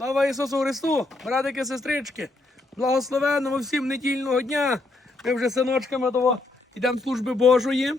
Слава Ісусу Христу! Братики, сестрички! Благословенного всім недільного дня! Ми вже синочками того йдемо служби Божої.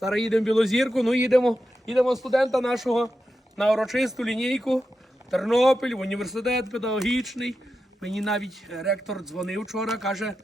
Зараз їдемо в Білозірку, ну їдемо, їдемо студента нашого на урочисту лінійку в Тернопіль, в університет педагогічний. Мені навіть ректор дзвонив вчора, каже,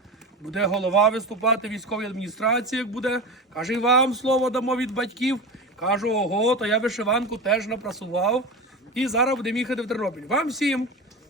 буде голова виступати військовій адміністрації, як буде. Каже, і вам слово дамо від батьків. Кажу, ого, то я вишиванку теж напрасував. І зараз будемо їхати в Тернопіль. Вам всім,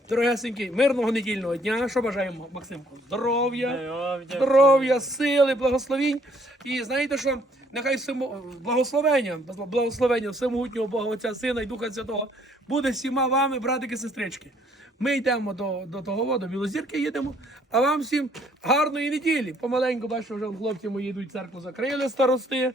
дорогесенький, мирного недільного дня. Що бажаємо, Максимку? Здоров'я, Здоров'я. сили, благословінь. І знаєте, що нехай всемо благословення, благословення всемогутнього Бога Отця, Сина і Духа Святого буде всіма вами, братики, сестрички. Ми йдемо до, до того, до Білозірки їдемо, а вам всім гарної неділі. Помаленьку, бачите, вже хлопці мої йдуть церкву закрили старости.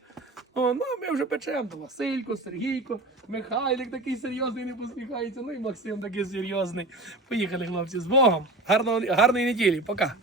О, ну, ми вже печемо. Василько, Сергійко, Михайлик такий серйозний, не посміхається. Ну і Максим такий серйозний. Поїхали, хлопці, з Богом. Гарного, гарної неділі. Пока.